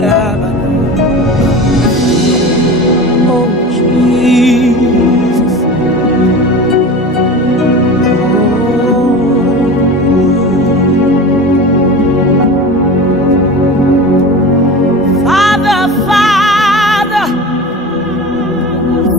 Oh,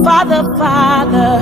Father, Father,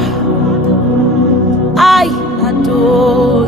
I adore.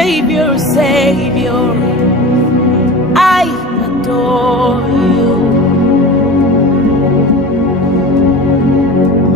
Savior, Savior, I adore you.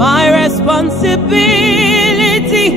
My responsibility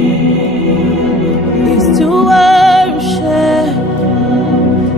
is to worship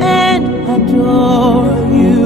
and adore you.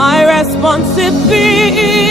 My responsibility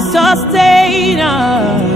sustainer.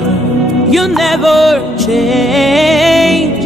You never change.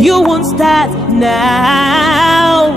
You won't start now.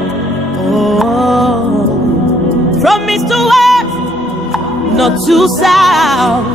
Oh, from east to west, not to south.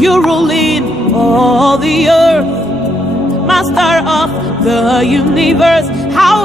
You rule in all the earth, master of the universe. How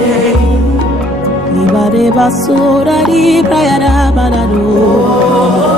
Ibade basura di prayara banado.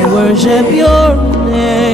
I worship your name.